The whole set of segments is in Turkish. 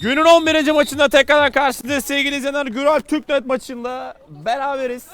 Günün 11. maçında tekrar karşınızda sevgili izleyenler. Güral Türknet maçında beraberiz.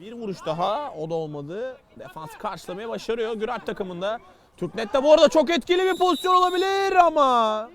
Bir vuruş daha o da olmadı. Defans karşılamayı başarıyor Güral takımında. Türknet'te bu arada çok etkili bir pozisyon olabilir ama.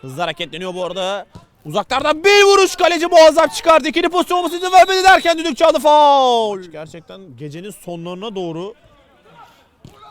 Hızlı hareketleniyor bu arada. Uzaklardan bir vuruş kaleci muazzam çıkardı. İkinci pozisyon olması vermedi derken düdük çaldı faul. Gerçekten gecenin sonlarına doğru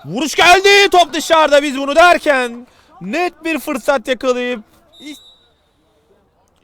Vuruş geldi top dışarıda biz bunu derken net bir fırsat yakalayıp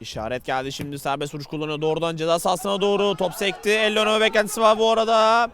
İşaret geldi şimdi serbest vuruş kullanıyor. Doğrudan ceza sahasına doğru top sekti. Elle oynama beklentisi var bu arada.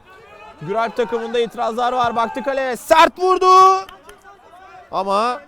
Güral takımında itirazlar var. Baktı kaleye. Sert vurdu. Ama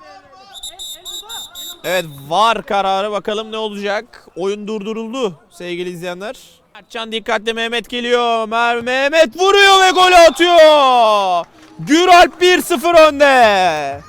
Evet var kararı. Bakalım ne olacak? Oyun durduruldu sevgili izleyenler. Mertcan dikkatli Mehmet geliyor. Mer Mehmet vuruyor ve gol atıyor. Güralp 1-0 önde.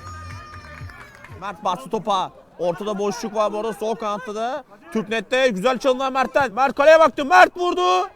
Mert bastı topa. Ortada boşluk var bu arada sol kanatta da. Türknet'te güzel çalınan Mert'ten. Mert kaleye baktı. Mert vurdu.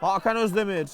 Hakan Özdemir.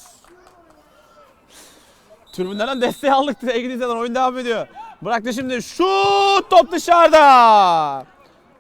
Tribünlerden desteği aldık sevgili izleyenler. Oyun devam ediyor. Bıraktı şimdi. Şut top dışarıda.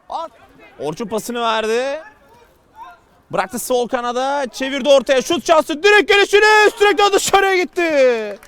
At. Orçun pasını verdi. Bıraktı sol kanada. Çevirdi ortaya. Şut şansı. Direkt gelişine. Sürekli dışarıya gitti.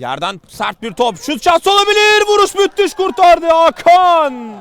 Yerden sert bir top. Şut şansı olabilir. Vuruş müthiş kurtardı Hakan.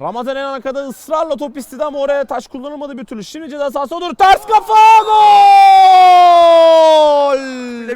Ramazan Enan'a kadar ısrarla top istedi ama oraya taş kullanılmadı bir türlü. Şimdi ceza sahasına doğru ters kafa gol!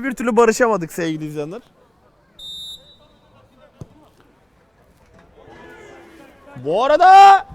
Bir türlü barışamadık sevgili izleyenler. Bu arada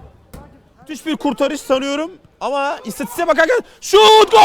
müthiş bir kurtarış sanıyorum ama istatistiğe bakarken şut gol!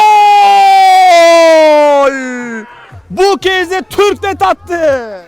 Bu kez de Türk net attı.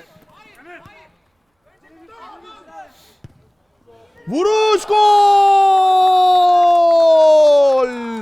Vuruş gol!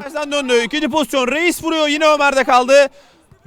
Tersten döndü. İkinci pozisyon. Reis vuruyor. Yine Ömer'de kaldı.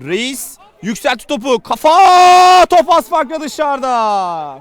Reis yükseltti topu. Kafa! Top az dışarıda.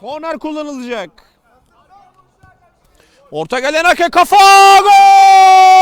Korner kullanılacak. Orta gelen Ake kafa gol!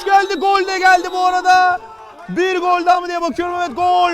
Vuruş geldi, gol de geldi bu arada. Bir gol daha mı diye bakıyorum evet gol.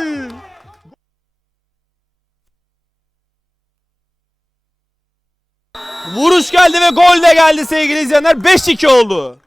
Vuruş geldi ve gol de geldi sevgili izleyenler. 5-2 oldu.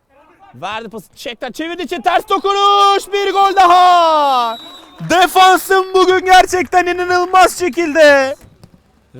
Verdi pası çekten çevirdi için ters dokunuş. Bir gol daha. Defansın bugün gerçekten inanılmaz şekilde.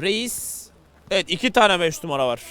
Reis. Evet iki tane 5 numara var.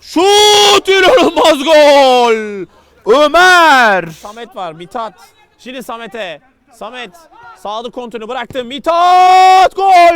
Şut inanılmaz gol. Ömer. Samet var Mithat. Şimdi Samet'e. Samet sağlık kontrolü bıraktı. Mithat gol.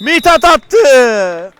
Mithat attı.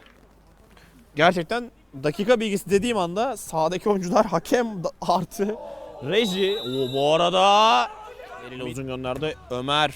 Gerçekten dakika bilgisi dediğim anda sağdaki oyuncular hakem artı reji. Oo, bu arada eliyle uzun gönderdi Ömer.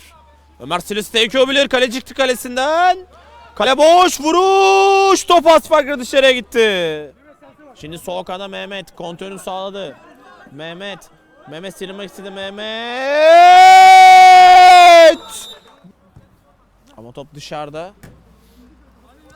Ömer Silis tekebilir. Kale çıktı kalesinden. Kale boş vuruş. Top az farklı dışarıya gitti. Şimdi sol kanada Mehmet kontrolünü sağladı. Mehmet. Mehmet silmek istedi Mehmet. Ama top dışarıda.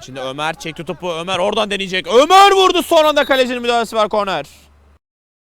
Şimdi Ömer çekti topu. Ömer oradan deneyecek. Ömer vurdu son anda kalecinin müdahalesi var korner.